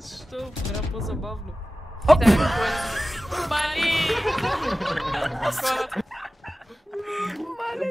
Что, прям позабавлю. Так, Блин!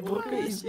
Бурка из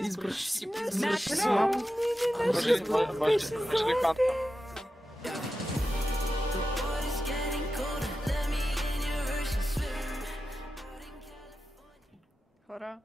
Хора.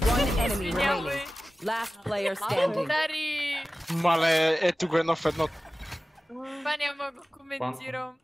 One enemy remaining. Last player standing. Мале, ето го едно в едно. Това няма го коментирам.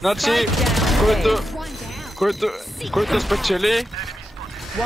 Значи, който, който, който спечели,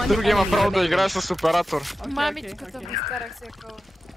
другия има право да играе с оператор. Мамичката ми изкарах всяка.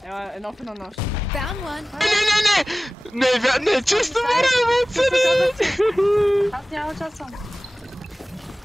Ja, nog en nog. Found one. Nee, nee, nee, nee! Nee, we, nee, just the middle, mensen! Gaat jou, Jackson.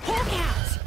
Hawk out!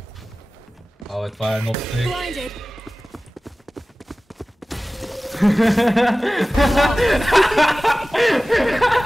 Oh, het waren nog twee. Blinded.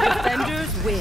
Defenders win.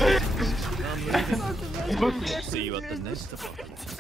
We'll see you at the next apartment.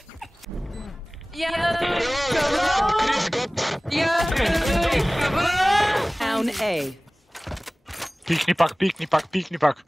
Down A. Пикни пак, пикни пак, пикни пак.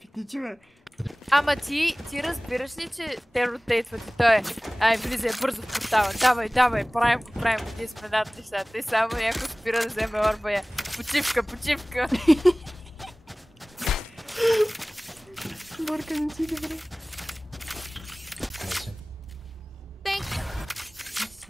Пикничи, бе. Ама ти, ти разбираш ли, че те ротейтват и той е Ай, влизай бързо в портала, давай, давай, правим го, правим го, ние сме над нещата и само някой спира да вземе орбая. Почивка, почивка. Борка, не си добре.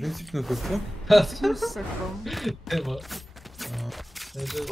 Принципно какво? Аз Съхвам. Ева.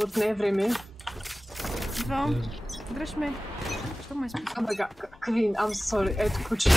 Отне време. Идвам. Дръж ме. Що ме изпусна? Oh my god, Queen, I'm sorry. Ето куче.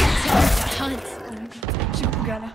Ще го погаля.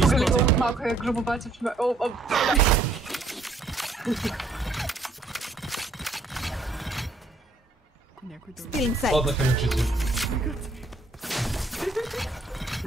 Погледно малко е грубо обаче, че ме... О, о, Ако някой да... Паднаха ми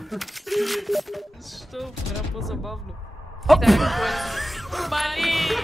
очите. Защо? Трябва по-забавно. Мали!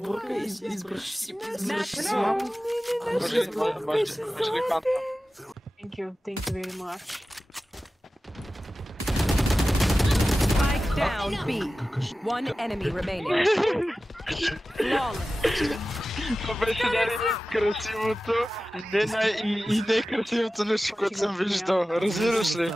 Бурка, из, избраш си, избраш си малко. Thank you, thank you very much. Spike down B. One enemy remaining. Това беше най-красивото и не, най- и, и най-красивото нещо, което съм виждал. Разбираш ли?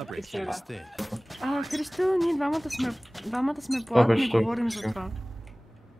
А, Христо, ние двамата сме... Двамата сме платни и говорим за това.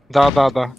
Да, да, да.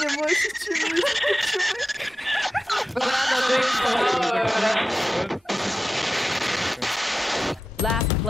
Не може че ми...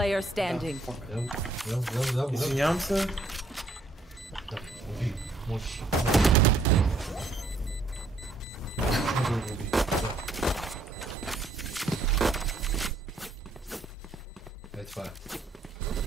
player standing. Извинямся. Убей. Можешь. Egy fal.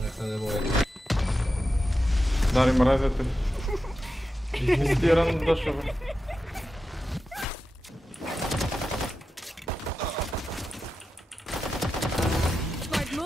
Megfelelő volt. Дарим разве ты? Стиран дошел.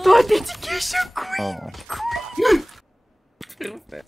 Топить! Е, това е.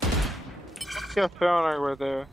Нека да бъде. Е е.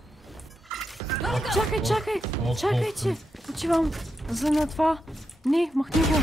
Чакай, чакай! О, Чакай, о, че отивам за на това. Не, махни го.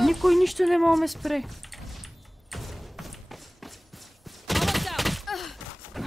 Никой нищо не мога ме спре.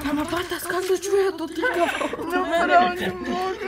Ама бата, аз как да чуя до тика? Направо не мога.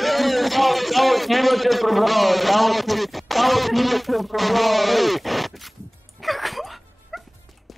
Пробвах, не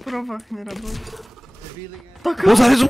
Провах не работает. Так, О, ну, зарезу!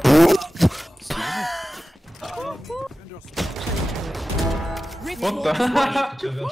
Вот так. Ну,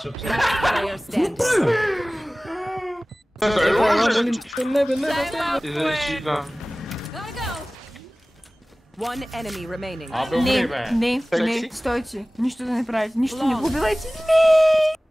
One enemy remaining. Не, не, не, стойте, ничто не правильно, ничто не убивайте змей!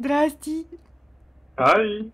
Здрасти. Ай!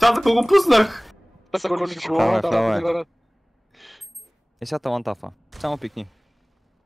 Чак да го пуснах! Давай, давай. Е сега талантафа. Само пикни.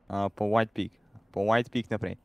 А, по white peak. По white peak напред.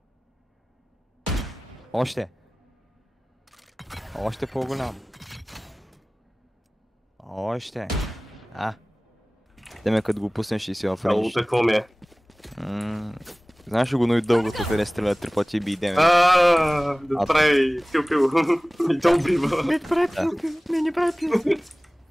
Още. Още по-голям. Още. А. Деме, като го пуснеш и си в Ало, рейндж. какво ми е? Знаеш ли го, но и дългото, къде стреля три пъти и би деме. Ааа, да прави пил-пил. И да убива. Не прави пил-пил. Не, не прави пил-пил.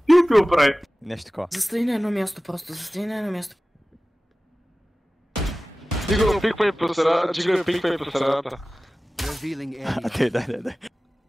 Пил-пил прави. Нещо такова. Застани на едно място просто, застани на едно място. Го пиквай по средата, го пиквай по средата. А, те, дай, дай, дай.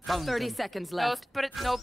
30 seconds left.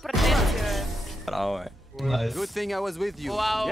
претенция, бе. Браво, е. Найс. Вау.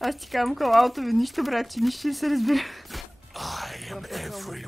Аз ти казвам калалото ви, нищо брат, че нищо не се разбира.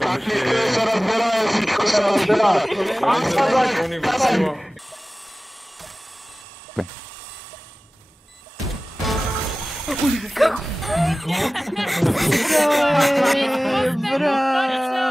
Как не се разбира, всичко се разбира. Они го сила. Бра!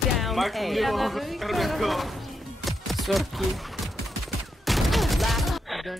Down A. Сорки. I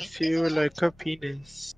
feel like a penis.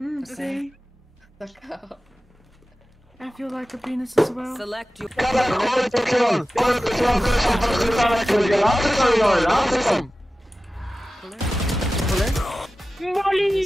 Mm, see? I feel like a penis as well. Select your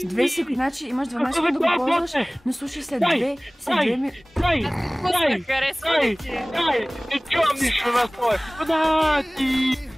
Две секунди, значи имаш 12 секунди да го ползваш, но слушай след две, след две ми... Пусна, харесва ли ти? Не чувам нищо на твое. Бати!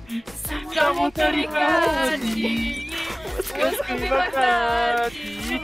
Само тарикати. Пусна ми махати.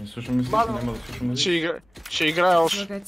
Не слушам музика, няма да слушам музика. Ще игра... Ще играе още.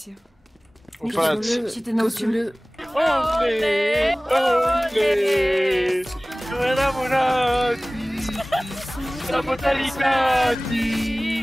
Ще те научим. Оле, оле. Не, не знам,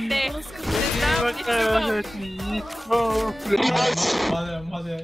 не чувам. Маля, маля.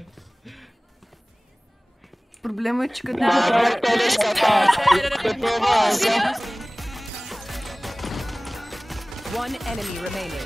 Проблема е, че като... one enemy remaining.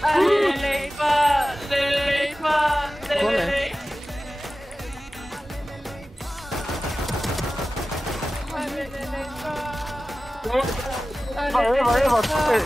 Лелейба, лелейба, лелей.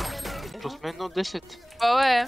Плюс мен на 10. Какво е?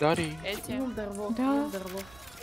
Дари, Ети. Да.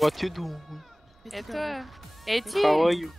what you do? Ето е. Ети. How are you?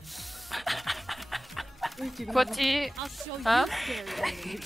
Какво ти... А?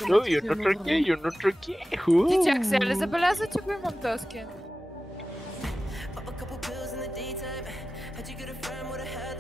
No, you're not Turkey, you're not Turkey. Ти Who? чак сега ли забеляза, че го имам този скин? Pop a couple pills in the daytime. How'd you get a friend with a hat